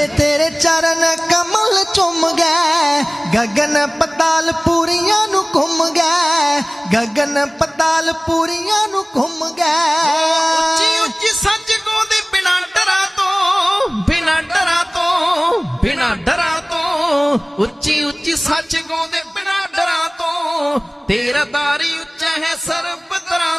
ਵੇ ਤੇਰੇ ਚਰਨ ਕਮਲ ਚੁੰਮ ਗਏ। ਗਗਨ ਪਤਾਲ ਪੂਰੀਆਂ ਨੂੰ ਘੁੰਮ ਗਏ। ਗਗਨ ਪਤਾਲ ਪੂਰੀਆਂ ਨੂੰ ਘੁੰਮ ਗਏ। ਉੱਚੀ ਸੱਚ ਗਾਉਂਦੇ ਬਿਨਾ ਡਰਾਂ ਤੋਂ, ਬਿਨਾ ਡਰਾ ਤੋਂ, ਬਿਨਾ ਡਰਾਂ ਤੋਂ। ਉੱਚੀ ਉੱਚੀ ਸੱਚ ਗਾਉਂਦੇ ਬਿਨਾ ਡਰਾ ਤੋਂ। ਤੇਰਾ ਦਾਰੀ ਉੱਚਾ ਹੈ ਸਰਬ ਤਰ੍ਹਾਂ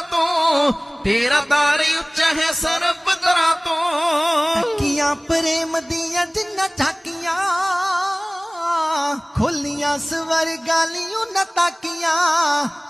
ਤੋਂ ਤੇਰਾ ਦਾਰੀ ਉੱਚਾ ਹੈ ਸਰਬ ਤਰ੍ਹਾਂ ਤੋਂ ਤੱਕੀਆਂ ਪ੍ਰੇਮ ਦੀਆਂ ਜਿੰਨਾ ਝਾਕੀਆਂ ਖੋਲੀਆਂ ਸਵਰ ਗਾਲੀਆਂ ਨਾ ਤਾਕੀਆਂ,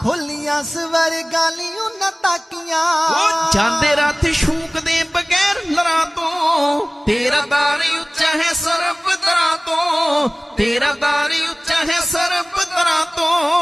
ਖੋਲੀਆਂ ਸਵਰ ਗਾਲੀਆਂ ਨਾ ਤਾਕੀਆਂ। ਉਹ ਜਾਂਦੇ ਰਾਤ ਸ਼ੂਕਦੇ ਬਗੈਰ ਲਰਾਂ ਤੋਂ, ਤੇਰਾ ਦਾਰੀ ਉੱਚਾ ਹੈ ਸਰਬ ਦਰਾ ਤੋਂ, ਤੇਰਾ ਦਾਰੀ ਉੱਚਾ ਹੈ ਸਰਬ ਦਰਾ ਤੋਂ।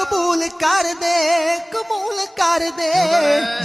ਕਬੂਲ ਕਰਦੇ ਕਬੂਲ ਕਰਦੇ।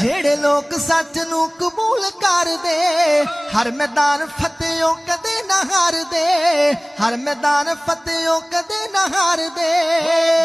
ਜਿਹੜੇ ਲੋਕ ਸੱਚ ਨੂੰ ਕਬੂਲ ਕਰਦੇ ਹਰ ਮੈਦਾਨ ਫਤਿਹੋਂ ਕਦੇ ਨਾ ਹਾਰਦੇ। ਹਰ ਮੈਦਾਨ ਫਤਿਹੋਂ ਕਦੇ ਨਾ ਹਾਰਦੇ।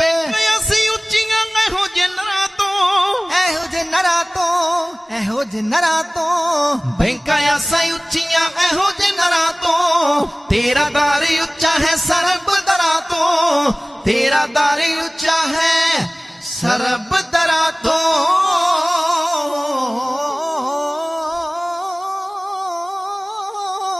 ਬੈਠਿਆ ਸੀ ਉੱਚੀਆਂ ਇਹੋ ਜਨਰਾਂ ਤੋਂ। ਇਹੋ ਜੇ ਨਰਾ ਤੋਂ ਇਹੋ ਜੇ ਨਰਾ ਤੋਂ। ਬੈਂਕਾਂ ਆਸਾਂ ਉੱਚੀਆਂ ਇਹੋ ਜਿਹੇ ਨਰਾਂ ਤੋਂ। ਤੇਰਾ ਦਾਰੀ ਉੱਚਾ ਹੈ ਸਰਬ ਦਰਾਂ ਤੋਂ ਤੇਰਾ ਦਰ ਉੱਚਾ ਹੈ ਸਰਬ ਦਰਾ ਤੋਂ